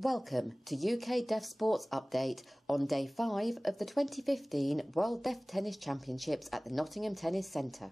Welcome to UK Deaf Sports Update on day 5 of the 2015 World Deaf Tennis Championships at the Nottingham Tennis Centre.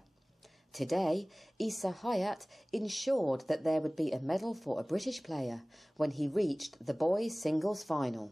Today, Issa Hayat ensured that there would be a medal for a British player when he reached the boys' singles final.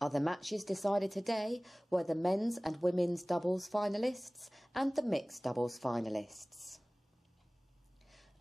Other matches decided today were the men's and women's doubles finalists and the mixed doubles finalists.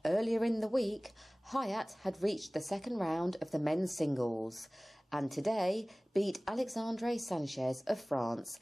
Earlier in the week, Hayat had reached the second round of the men's singles and today beat Alexandre Sanchez of France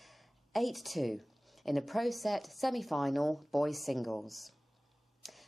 8-2 in a pro set semi-final boys singles.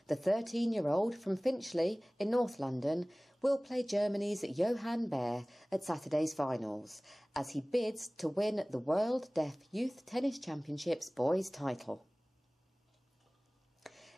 The 13-year-old from Finchley in North London will play Germany's Johann Baer at Saturday's finals as he bids to win the World Deaf Youth Tennis Championships boys title.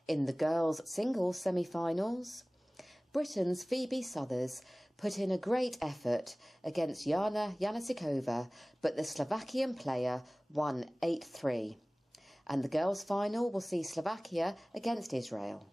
In the girls' singles semi-finals, Britain's Phoebe Suthers put in a great effort against Jana Janasikova, but the Slovakian player won 8-3. And the girls' final will see Slovakia against Israel.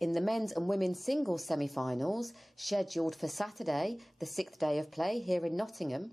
In the men's and women's singles semi-finals, scheduled for Saturday, the sixth day of play here in Nottingham,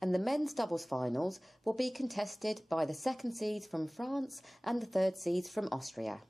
and the men's doubles finals will be contested by the second seeds from France and the third seeds from Austria.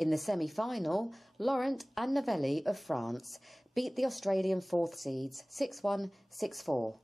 In the semi-final, Laurent and Novelli of France beat the Australian fourth seeds 6-1, 6-4.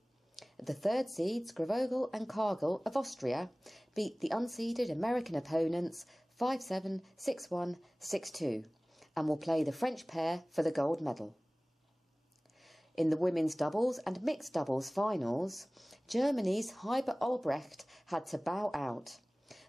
The third seeds, Gravogel and Cargill of Austria, beat the unseeded American opponents 5-7, 6-1, 6-2 and will play the French pair for the gold medal. In the women's doubles and mixed doubles finals, Germany's Heike Albrecht had to bow out.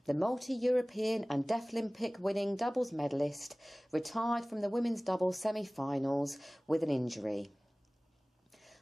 The multi-European and Deaflympic winning doubles medalist retired from the women's doubles semi-finals with an injury.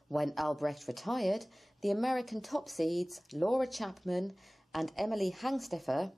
When Albrecht retired, the American top seeds Laura Chapman and Emily Hangsteffer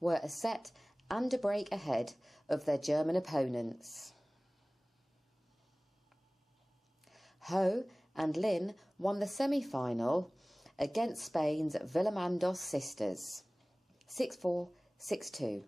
were a set and a break ahead of their German opponents. Ho and Lin won the semi-final against Spain's Villamandos sisters 6-4, 6-2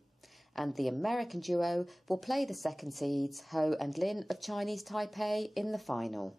and the American duo will play the second seeds Ho and Lin of Chinese Taipei in the final.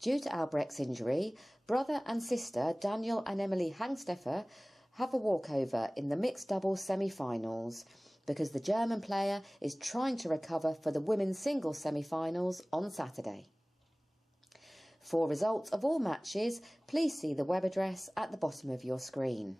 Due to Albrecht's injury, brother and sister Daniel and Emily Hangsteffer have a walkover in the mixed doubles semi-finals because the German player is trying to recover for the women's singles semi-finals on Saturday. For results of all matches, please see the web address at the bottom of your screen.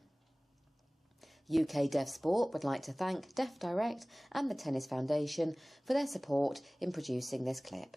UK Deaf Sport would like to thank Deaf Direct and the Tennis Foundation for their support in producing this clip.